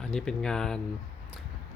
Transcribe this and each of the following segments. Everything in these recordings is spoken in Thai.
อันนี้เป็นงาน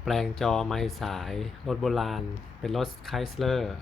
แปลงจอไม้สาย รถโบราณ เป็นรถไคสเลอร์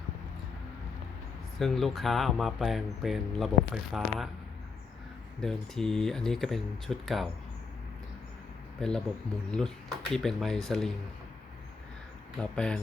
ซึ่งลูกค้าเอามาแปลงเป็นระบบไฟฟ้า เดิมทีอันนี้ก็เป็นชุดเก่า เป็นระบบหมุนรุ่นที่เป็นไมสลิง เราแปลง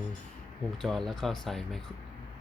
วงจรแล้วก็ใส่ไมโคร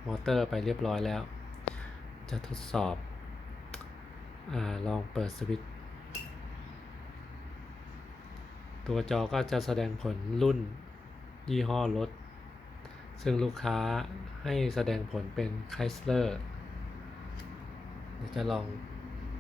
มอเตอร์ไปเรียบร้อยแล้ว จะทดสอบอลองเปิดสวิตช์ ตัวจอก็จะแสดงผลรุ่นยี่ห้อรถ ซึ่งลูกค้าให้แสดงผลเป็นไคสเลอร์เดี๋ยวจะลอง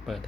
เปิด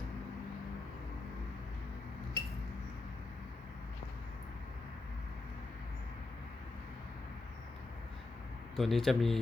ตัวนี้จะมี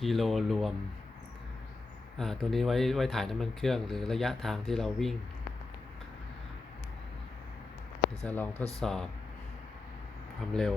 กิโลรวมอ่าตัวนี้ไว้ไว้ถ่ายน้ำมันเครื่องหรือระยะทางที่เราวิ่ง ดี๋ยวจะลองทดสอบความเร็ว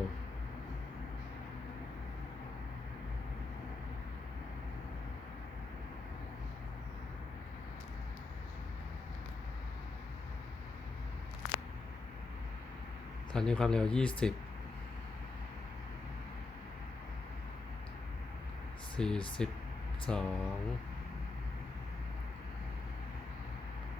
ตอนนี้ความเร็ว 20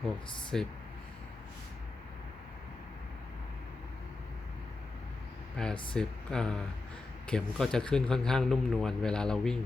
42 60 แปดสิบอ่าเข็มก็จะขึ้นค่อนข้างนุ่มนวลเวลาเราวิ่ง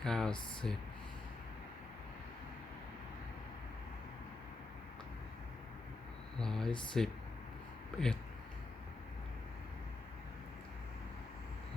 เก้าสิบร้อยสิบเอ็ด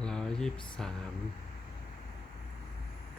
ร้อยยี่สิบสาม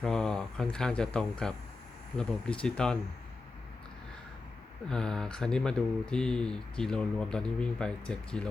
ก็ค่อนข้างจะตรงกับระบบดิจิตอล คราวนี้มาดูที่กิโลรวมตอนนี้วิ่งไป 7 กิโล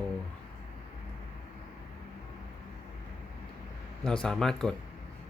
เราสามารถกด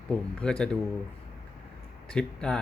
ปุ่มเพื่อจะดูทริปได้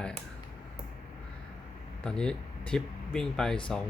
ตอนนี้ทริปวิ่งไป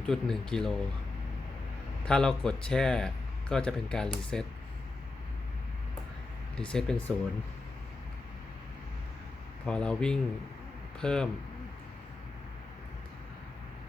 2.1 กิโล ถ้าเรากดแช่ก็จะเป็นการรีเซ็ต รีเซ็ตเป็นศูนย์ พอเราวิ่งเพิ่ม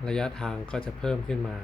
ระยะทางก็จะเพิ่มขึ้นมา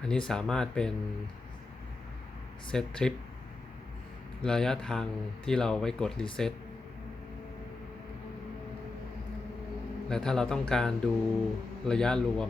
อันนี้สามารถเป็นเซตทริประยะทางที่เราไว้กดรีเซ็ตและถ้าเราต้องการดูระยะรวม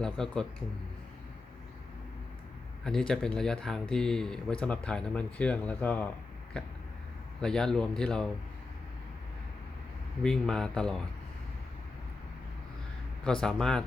เราก็กดปุ่ม อันนี้จะเป็นระยะทางที่ไว้สำหรับถ่ายน้ำมันเครื่อง แล้วก็ระยะรวมที่เราวิ่งมาตลอด ก็สามารถ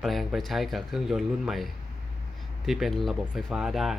แปลงไปใช้กับเครื่องยนต์รุ่นใหม่ ที่เป็นระบบไฟฟ้าได้